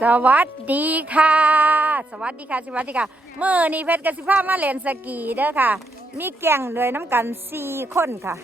สวัสดีค่ะ สวัสดีค่ะ สวัสดีค่ะเมื่อนี้เพชรกสิภามาเล่นสกีเด้อค่ะ มีแก่งเลยน้ำกันสี่คนค่ะ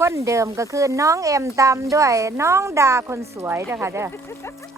คนเดิมก็คือน้องเอ็มตามด้วยน้องดาคนสวยเด้อค่ะเด้อ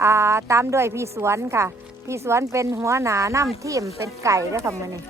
อ่าตามด้วยพี่สวนค่ะ พี่สวนเป็นหัวหน้าน้ำทีมเป็นไก่เด้อค่ะมือนี้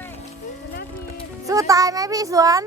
สู้ตายไหมพี่สวน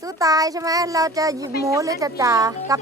สู้ตายใช่ไหมเราจะหยิบหมูหรือจะจ่ากับ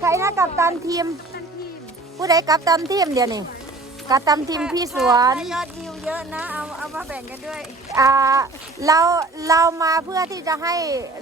ใครนะกับตันทีม ผู้ใดกับตันทีมเดียวนี่กับตันทีมพี่สวน ยอดวิวเยอะนะ เอาเอามาแบ่งกันด้วย อ่าเราเรามาเพื่อที่จะให้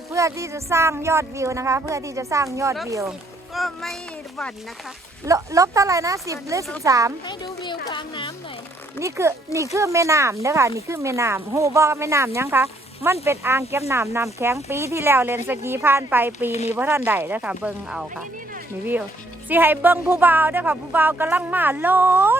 เพื่อที่จะสร้างยอดวิวนะคะ เพื่อที่จะสร้างยอดวิว ก็ไม่หวั่นนะคะลลบเท่าไหร่นะสิบหรือสิบสามให้ดูวิวกลางน้ำหน่อย นี่คือนี่คือแม่น้ำเด้อค่ะนี่คือแม่น้ำหูบอกว่าแม่น้ำยังคะ มันเป็นอ่างเก็บน้ำน้ำแข็งปีที่แล้วเล่นสกีผ่านไปปีนี้เพราะท่านใดเด้อค่ะเบิ่งเอาค่ะนี่วิวสิให้เบิ่งผู้บ่าวเด้อค่ะผู้บ่าวกำลังมาโล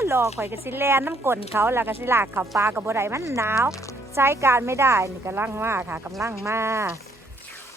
โลข่อยก็สิแลนน้ำกลนเขาแล้วก็สิลากเขาปลากับบ่ไดมันหนาว ใช้การไม่ได้นี่กำลังมาค่ะกำลังมา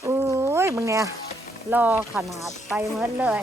อุ้ยมึงเนี่ยรอขนาดไปเหมือเลย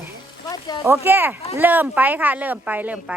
โอเค เริ่มไปค่ะ เริ่มไปเริ่มไป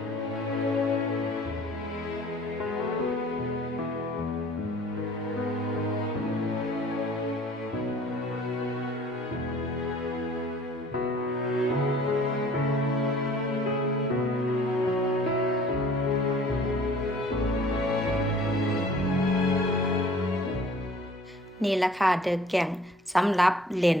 นี่ราคาเดอะแก่งสำหรับเล่น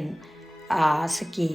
สกี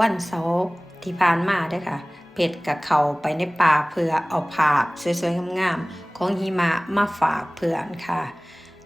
วันเสาร์ที่ผ่านมาด้อค่ะ เพชรกับเขาไปในป่าเพื่อเอาภาพสวยๆงามๆของหิมะมาฝากเพื่อนค่ะ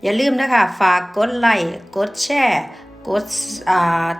อย่าลืมนะคะฝากกดไลค์กดแชร์กด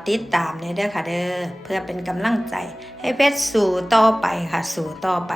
ติดตามเนี่ยเด้อค่ะเด้อเพื่อเป็นกำลังใจให้เพชรสู่ต่อไปค่ะสู่ต่อไป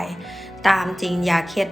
ตามจริงอยากเฮ็ด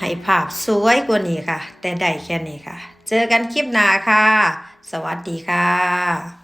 ให้ภาพสวยกว่านี้ค่ะ แต่ได้แค่นี้ค่ะ เจอกันคลิปหน้าค่ะ สวัสดีค่ะ